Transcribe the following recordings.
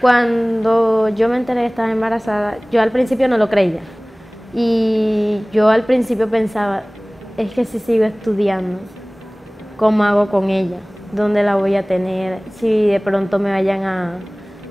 Cuando yo me enteré que estaba embarazada, yo al principio no lo creía. Y yo al principio pensaba, es que si sigo estudiando, ¿cómo hago con ella? ¿Dónde la voy a tener? Si de pronto me vayan a,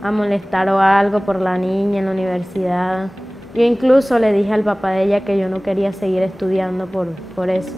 a molestar o algo por la niña en la universidad. Yo incluso le dije al papá de ella que yo no quería seguir estudiando por, por eso.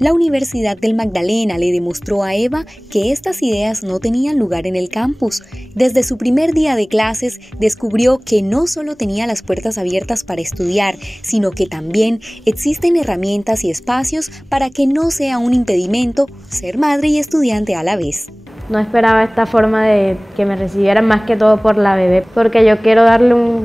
La Universidad del Magdalena le demostró a Eva que estas ideas no tenían lugar en el campus. Desde su primer día de clases descubrió que no solo tenía las puertas abiertas para estudiar, sino que también existen herramientas y espacios para que no sea un impedimento ser madre y estudiante a la vez. No esperaba esta forma de que me recibieran más que todo por la bebé, porque yo quiero darle un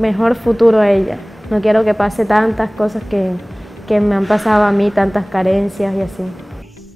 mejor futuro a ella. No quiero que pase tantas cosas que, que me han pasado a mí, tantas carencias y así.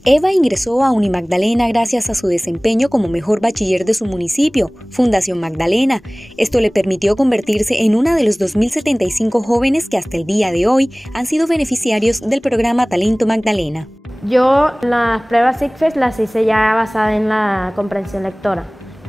Eva ingresó a Unimagdalena gracias a su desempeño como mejor bachiller de su municipio, Fundación Magdalena. Esto le permitió convertirse en una de los 2.075 jóvenes que hasta el día de hoy han sido beneficiarios del programa Talento Magdalena. Yo las pruebas ICFES las hice ya basada en la comprensión lectora.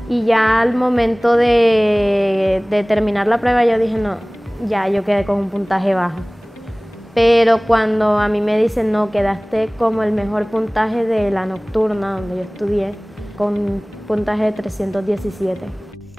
Y ya al momento de, de terminar la prueba yo dije, no, ya yo quedé con un puntaje bajo pero cuando a mí me dicen, no, quedaste como el mejor puntaje de la nocturna donde yo estudié, con puntaje de 317.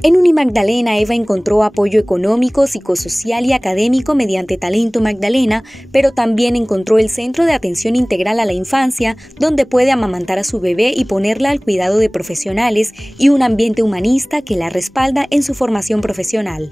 En Unimagdalena, Eva encontró apoyo económico, psicosocial y académico mediante Talento Magdalena, pero también encontró el Centro de Atención Integral a la Infancia, donde puede amamantar a su bebé y ponerla al cuidado de profesionales y un ambiente humanista que la respalda en su formación profesional.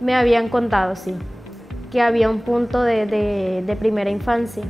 Me habían contado, sí, que había un punto de, primera infancia,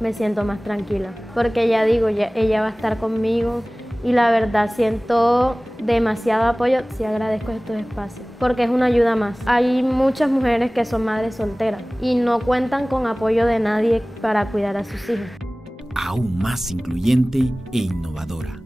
me siento más tranquila. Porque ya digo, ella va a estar conmigo y la verdad siento demasiado apoyo, sí agradezco estos espacios, porque es una ayuda más. Hay muchas mujeres que son madres solteras y no cuentan con apoyo de nadie para cuidar a sus hijos. Aún más incluyente e innovadora.